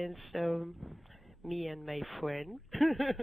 And so, me and my friend.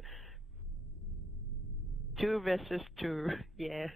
two versus two, yeah.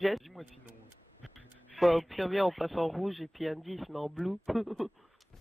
Just, Dis-moi sinon. bah, au pire, viens, on passe en rouge et puis se met en blue.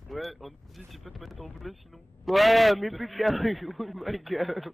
Ouais, on dit tu peux te mettre en bleu sinon. ouais, mais putain, oh my god.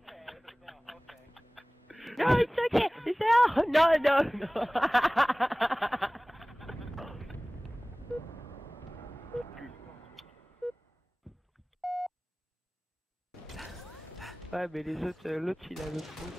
No, it's okay, it's all. No, no, no. ouais, mais les autres, euh, l'autre il a le coup.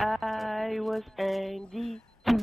I was Andy.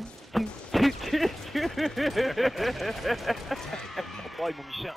Oh, ils m'ont mis cher.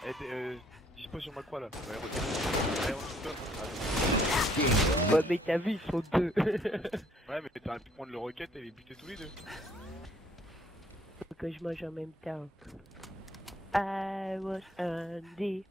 Sur ma croix là. Ouais, regarde. Ouais, on se donne. ouais, mais t'as vu, ils sont deux. Ouais, mais t'aurais pu prendre le roquette et les buter tous les deux. Faut que je mange en même temps. I was Andy.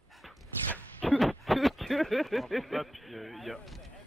En euh, il y a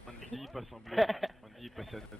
Andy, il passe en bleu. Andy, il passe à notre.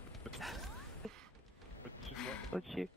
Au-dessus de moi. Au-dessus.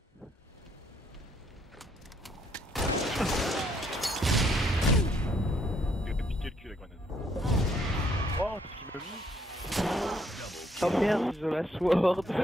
Oh merde, ils ont la sword.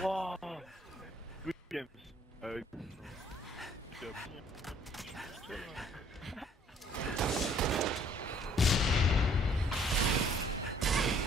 Wow. Good games. Euh. j'ai appris. Je suis tout seul.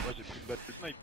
Moi j'ai pris une batte de snipe.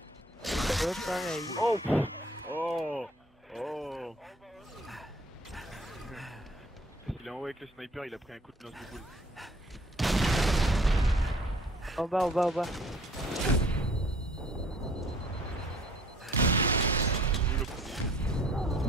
Ouais, pareil. Oh Oh Oh Il est en haut avec le sniper, il a pris un coup de lance de boule. En bas, en bas, en bas.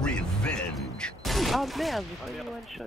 Revenge. Oh merde, j'ai Ah pas merde, one shot.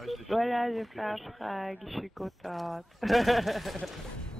ah. Voilà, j'ai fait un je- frag, je suis contente.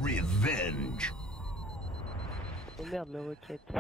Revenge. oh merde, le roquette.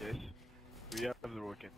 Yes, we have the rocket.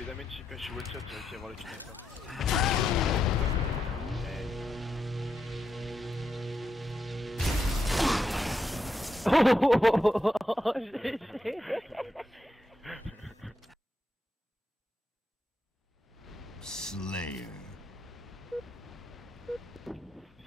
Oh, je je suis one shot, j'ai réussi à avoir le sniper. Oh, GG. Slayer.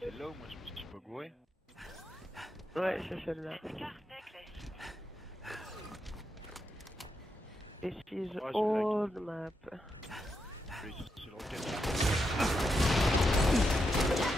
C'est là où moi je me suis pas gouré. Ouais, c'est celle-là. This is Oh, je old map. Je vais chercher le rocket.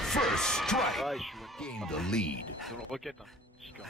First strike. Ah, je suis one Gain the lead. Dans le rocket, hein, Chica.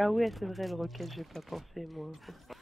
Ah, ouais, c'est vrai, le roquette, j'ai pas pensé, moi.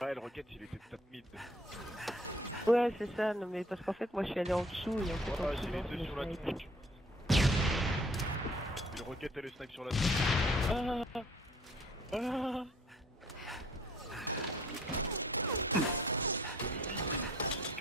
Ouais, le rocket il était top mid. Ouais, c'est ça, non mais parce qu'en fait, moi, je suis allé en dessous et en fait, en Ah, dessous, j'ai les deux sur la le touche. Rocket et le snipe sur la touche. Ah Ah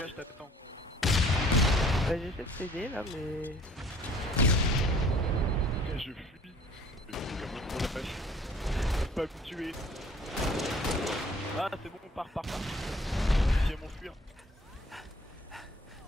je t'attends. Ouais, j'essaie de t'aider, là, mais... Je fuis. Je fuis comme un. Pas me tuer. Ah, c'est bon, pars, pars, pars. Si à m'enfuir.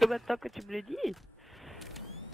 Et maintenant que tu me l'as dit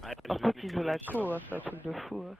Ah, Par contre, ils ont la co, hein. hein, c'est un truc de fou, hein.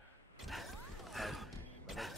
Ah, c'est c'est malade.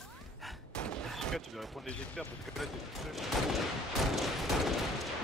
Chica, tu devrais prendre l'éjecteur parce que là, t'es tout seul.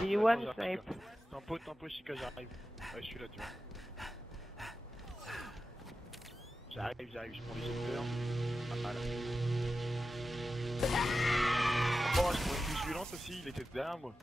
Il est one snipe. Tempo, tempo, Chica, j'arrive. Ouais, je suis là, tu vois. J'arrive, j'arrive, je prends l'éjecteur. Ah, voilà. Oh, je prends une violente aussi, il était derrière moi.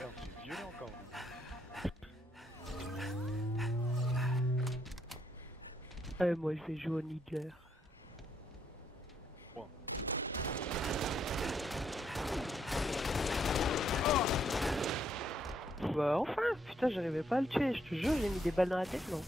Merde, c'est violent encore. Ouais, moi, je vais jouer au Niger. Bah, enfin Putain, j'arrivais pas à le tuer, je te jure, j'ai mis des balles dans la tête, non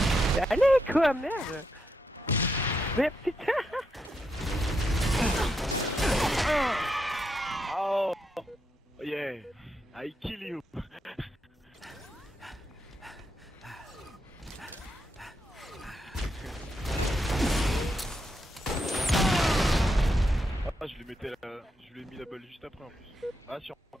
je lui mettais la... Je lui ai mis la balle juste après en plus. Ah, sur moi.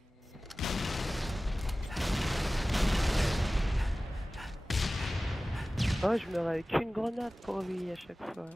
Oh, je meurs avec une grenade pour lui à chaque fois.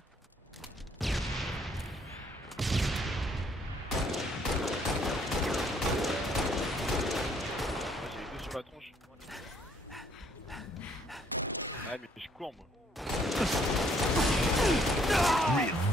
Ah, j'ai deux sur la tronche. Ah, mais je cours moi.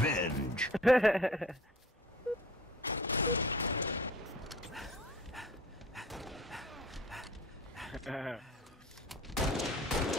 Revenge.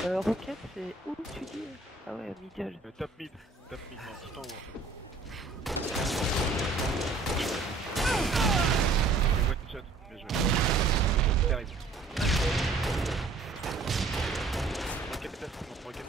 Euh, Rocket, c'est où tu dis Ah ouais, middle. Euh, Tap mid, tap mid, non, tout en haut. One shot, bien joué. Terrible. Non, rocket test. Revenge.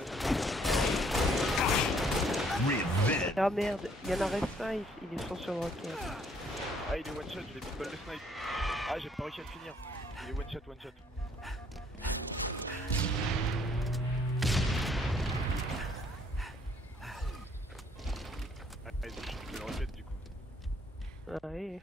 Ah merde, il y en a reste un, il, il est sur sur Rocket. Ah, il est one shot, je l'ai mis de balle de snipe. Ah, j'ai pas réussi à le finir. Il est one shot, one shot. Ah oui.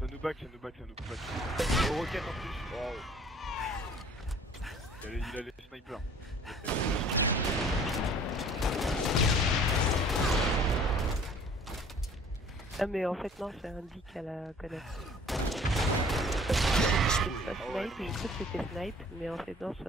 Ça nous back, ça nous back, ça nous back. Au rocket en plus. Wow. Il a les, il a les snipers. Ah mais en fait non, c'est un dick à la. C'est pas Ah ouais. snipe, j'ai cru que c'était snipe, mais en fait non, ça...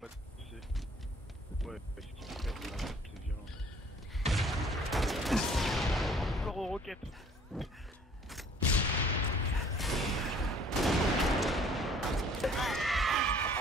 Pas de c'est. Ouais, ce qu'il faut faire, c'est là, c'est violent. Encore au rocket.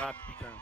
Ah putain.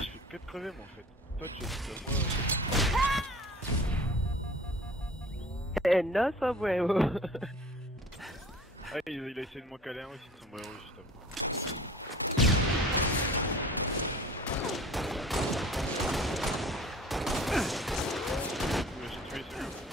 Je fais que de crever moi en fait. Toi tu es moi. Eh non, huevo Ah il, a essayé de m'en caler un aussi de son héros juste après. Oula, j'ai tué celui-là.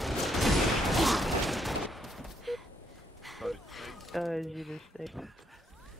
Ah, le snipe. Ah vas-y, le snipe.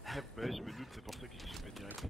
Ah, bah, je me doute, c'est pour ça que j'ai pas direct.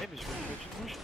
Eh, mais je vais lui mettre une bouche.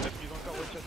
Il a pris encore one shot.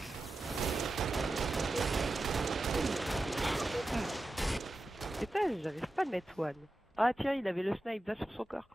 Putain, j'arrive pas à le mettre one. Ah tiens, il avait le snipe, va sur son corps.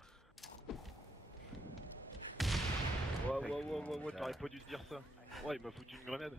Ouais, ouais, ouais, ouais, ouais, t'aurais pas dû te dire ça. Ouais, il m'a foutu une grenade.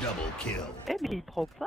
Double kill. Eh mais il prend pas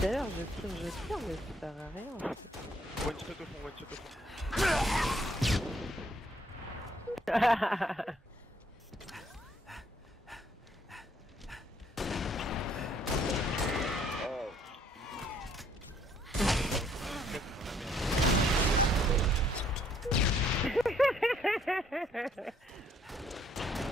D'ailleurs, je tire, je tire, mais ça sert à rien en fait. One shot au fond, one shot au fond. Oh.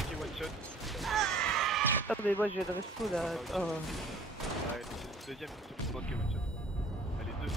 Ok, one shot. Ah mais moi je viens de resto là. Oh. Ouais, c'est le deuxième, c'est le droit qui est one shot. Allez, deux sont.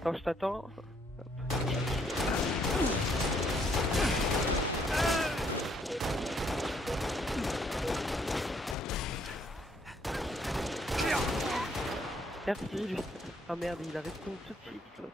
Attends, je t'attends. Merci lui. Oh merde, il a respawn tout de suite l'autre.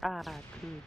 Ah, cool.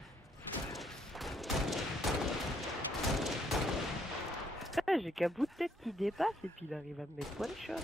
Ah, j'ai qu'un bout de tête qui dépasse et puis il arrive à me mettre one shot.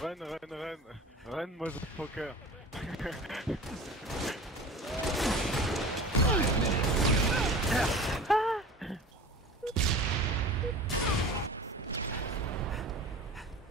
Run, run, run. Run, motherfucker.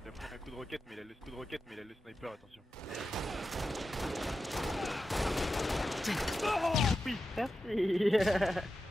Il a pris un coup de roquette, mais il a le coup de roquette, attention. Merci.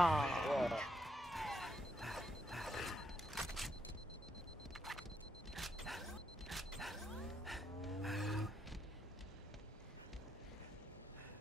Ah. Voilà.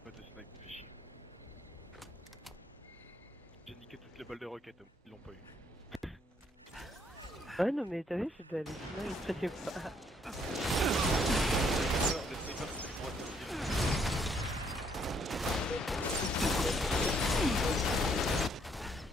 Pas de snipe, fais chier. J'ai niqué toutes les balles de roquettes, ils l'ont pas eu. Ouais, non, mais t'as vu, c'était hallucinant, il prenait pas.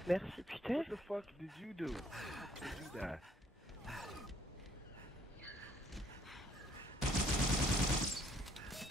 Merci, putain. What the fuck did you do? How did you die?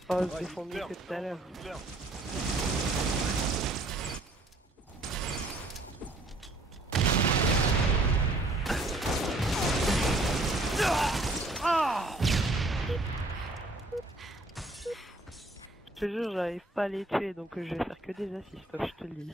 Oh, mieux Hitler, que tout à l'heure. Te jure, j'arrive pas à les tuer, donc euh, je vais faire que des assists, je te le dis.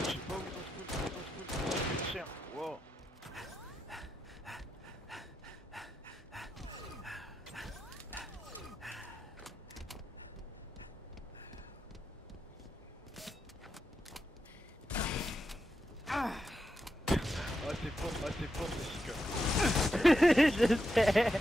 Je sais pas où ils ont school, où ils ont school, ça va être cher. Wow. Ah c'est fort, ah c'est fort ce chica. je sais.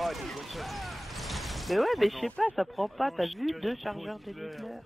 Ah il est one shot. Mais ouais, mais je sais pas, ça prend pas, t'as vu deux chargeurs te de jure. Hitler.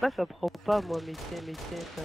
Pas ça prend pas moi métier métier ça.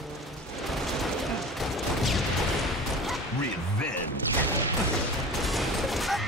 Revenge.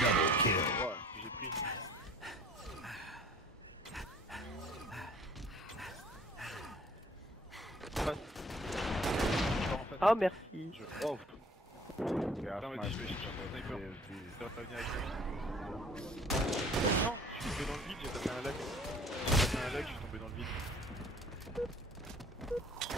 Double kill. Ouais, j'ai pris. Passe. Oh merci. Je... Oh, Non, mais je vais- un sniper. Pas venir avec moi. Non, je suis tombé dans le vide, j'ai tapé un lag. J'ai tapé un lag, je suis tombé dans le vide.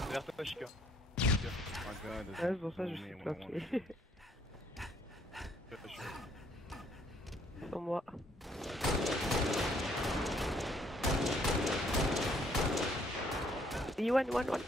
Derrière toi, Chica. Chica. My God, this Ouais, is c'est pour ça que je suis là. Sur moi. One, one, one.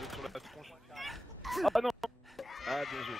L'autre sur la tronche. Ah non Ah, bien joué.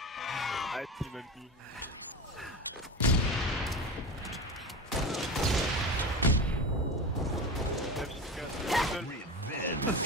Ah, tu m'as mis.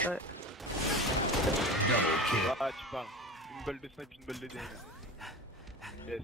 Ouais. Ah, tu parles. Une balle de snipe, une balle de DM. Yes.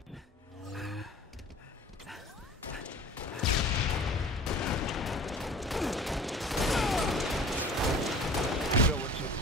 Super one shot.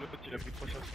Le pote il a pris 3 shots.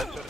Headshot.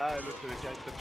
Ah, l'autre le carré top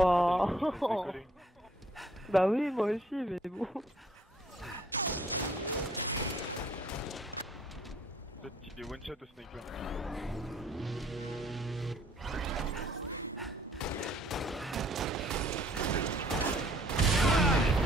Oh Oh. bah oui, moi aussi, mais bon. L'autre il est one shot au sniper.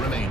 Remaining.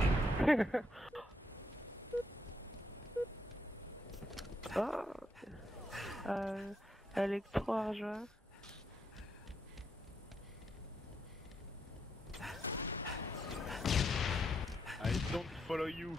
Oh. Euh, électro-argent. I follow you.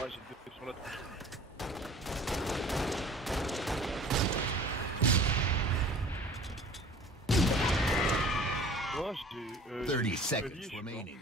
Oh, j'ai deux sur la tronche. Oh, j'ai. Euh, 30 seconds je remaining.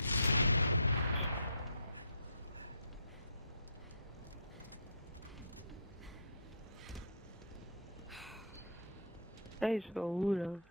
Ah, ils sont où là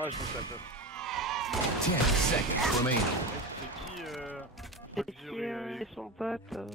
Ah, je me fais attaque. 10 seconds remaining. C'est qui euh. C'est qui euh, et son pote euh,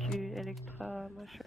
qui est Electra machin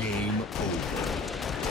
Game over.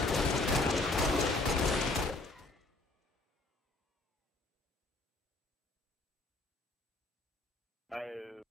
Ah, euh.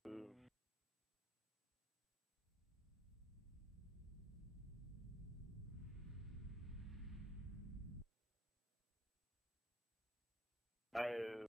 Ah, euh.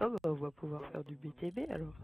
Oh bah on va pouvoir faire du BTB alors.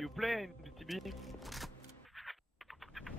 You play in BTB?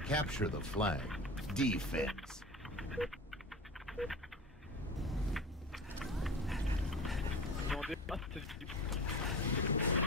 Capture the flag. Defense. Du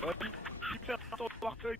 Ouais, tu fais un tour de portefeuille.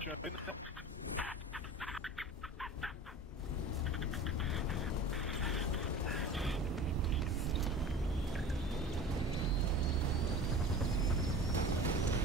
Tu es un pénal.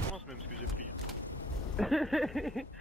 Je pense même ce que j'ai pris.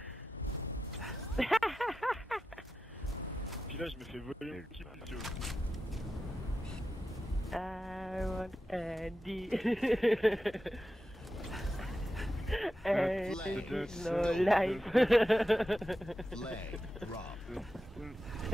Puis là, je me fais voler mon petit pisio. I want Andy. Andy, no life. Flag drop.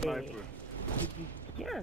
Sniper. C'est du bien.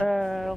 Euh, roquette, roquette. Ah, des- des- moi, j'ai- c'est pas- pas- pas- De mon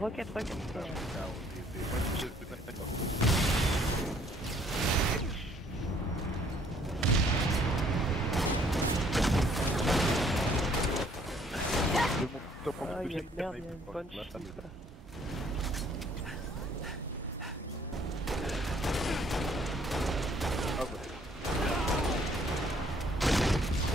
top en Ah, il y a deuxième merde, il y a une quoi.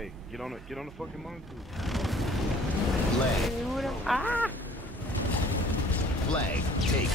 Hey, get on the, get on the fucking mountain. Flag. Et où là Ah Flag taken.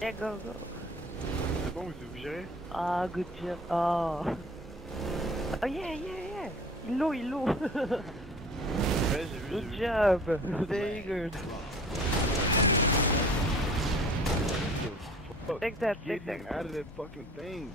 Yeah, go, go. C'est bon, vous vous gérez Ah, good job. Oh. Oh yeah, yeah, yeah. Ils l'ont, ils l'ont. Ouais, j'ai vu, Good vu. job. Very good. Fuck. Take that, take Getting that. out of that fucking thing.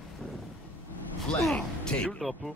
Flag où le drapeau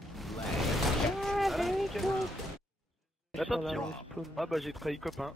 tiens. respawn. Ah bah j'ai trahi copain.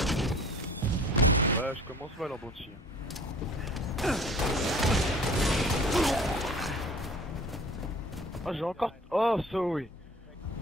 Ouais, je commence mal en banshee. Oh, j'ai encore... Oh, sorry.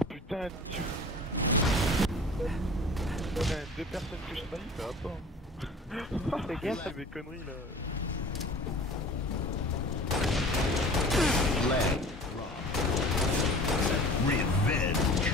Putain, tu... Deux personnes que je trahis, ça va pas. Fais gaffe. Mes conneries, là. Drop. Revenge.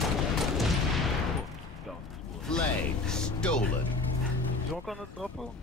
Flag stolen. Ils ont encore notre drapeau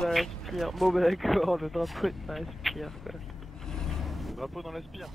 Ça inspire. Bon, bah d'accord, le drapeau ça inspire quoi. Le drapeau dans l'aspire.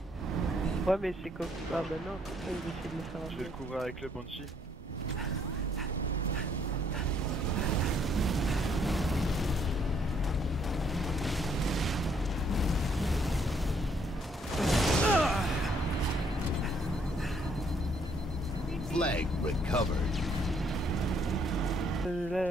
Ouais, mais c'est comme. Ah, bah non, comme ça, il essaie de le faire Je vais le un couvrir avec le banshee.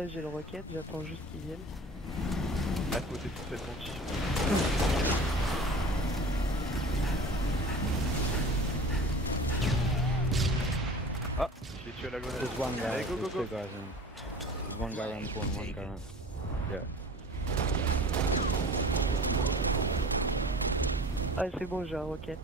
J'ai le roquette, j'attends juste qu'il vienne. À côté de cette banshee. Ah, je l'ai tué à la grenade. There's one guy. Allez, go, go, go. There's one guy the corner, one guy around. Yeah. Ah, c'est bon, j'ai un roquette.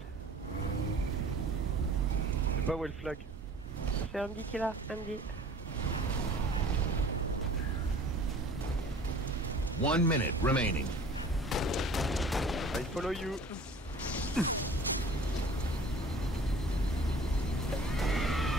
Je sais pas où est le flag? C'est Andy qui est là, Andy. One minute remaining. I follow you.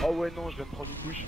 Oh ouais non, je viens de prendre une bouche.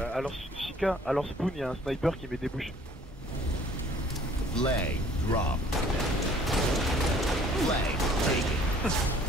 Euh, alors Chica, alors Spoon, il y a un sniper qui met des bouches. Flag drop. Flag taken.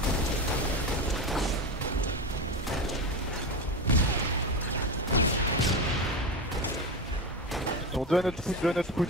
À notre deux à notre. Flag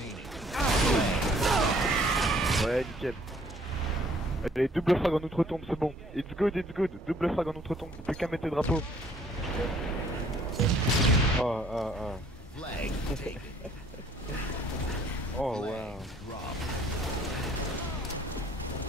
Ouais, nickel. Allez, double frag en outre-tombe, c'est bon. It's good, it's good. Double frag en outre-tombe. Plus qu'à mettre tes drapeaux. Oh, oh, oh. Flag taken. Oh, wow. drop.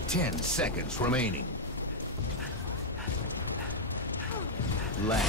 Ten seconds remaining. Flag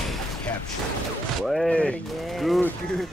captured. Ouais, Yeah. good, good.